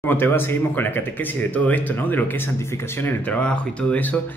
¿Cómo te va? Seguimos con la catequesis de todo esto, ¿no? De lo que es santificación en el trabajo y todo eso.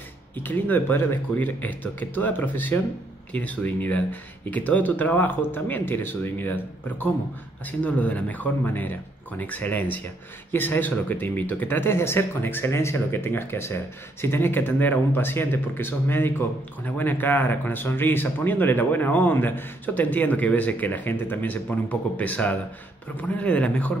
Y qué lindo de poder descubrir esto, que toda profesión tiene su dignidad y que todo tu trabajo también tiene su dignidad. Pero ¿cómo? Haciéndolo de la mejor manera con excelencia. Y es a eso lo que te invito, que trates de hacer con excelencia lo que tengas que hacer. Si tenés que atender a un paciente porque sos médico, con la buena cara, con la sonrisa, poniéndole la buena onda. Yo te entiendo que a veces que la gente también se pone un poco pesada, pero ponerle de la mejor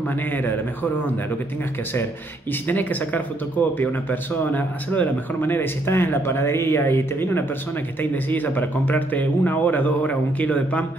manera, de la mejor onda, lo que tengas que hacer. Y si tenés que sacar fotocopia a una persona, hacerlo de la mejor manera. Y si estás en la panadería y te viene una persona que está indecisa para comprarte una hora, dos horas, un kilo de pan,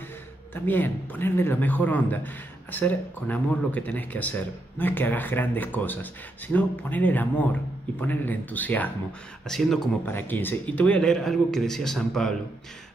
también ponerle la mejor onda hacer con amor lo que tenés que hacer. No es que hagas grandes cosas, sino poner el amor y poner el entusiasmo, haciendo como para 15. Y te voy a leer algo que decía San Pablo.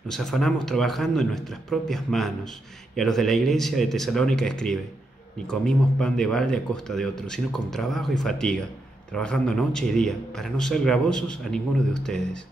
Nos afanamos trabajando en nuestras propias manos. Y a los de la iglesia de Tesalónica escribe, ni comimos pan de balde a costa de otros, sino con trabajo y fatiga, trabajando noche y día, para no ser gravosos a ninguno de ustedes.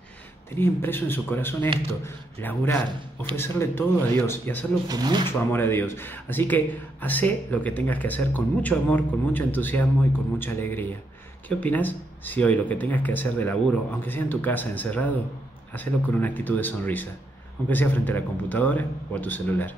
Tenía impreso en su corazón esto, laburar, ofrecerle todo a Dios y hacerlo con mucho amor a Dios. Así que hace lo que tengas que hacer con mucho amor, con mucho entusiasmo y con mucha alegría. ¿Qué opinas si hoy lo que tengas que hacer de laburo, aunque sea en tu casa encerrado, hacelo con una actitud de sonrisa, aunque sea frente a la computadora o a tu celular?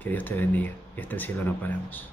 Que Dios te bendiga y hasta el cielo no paramos.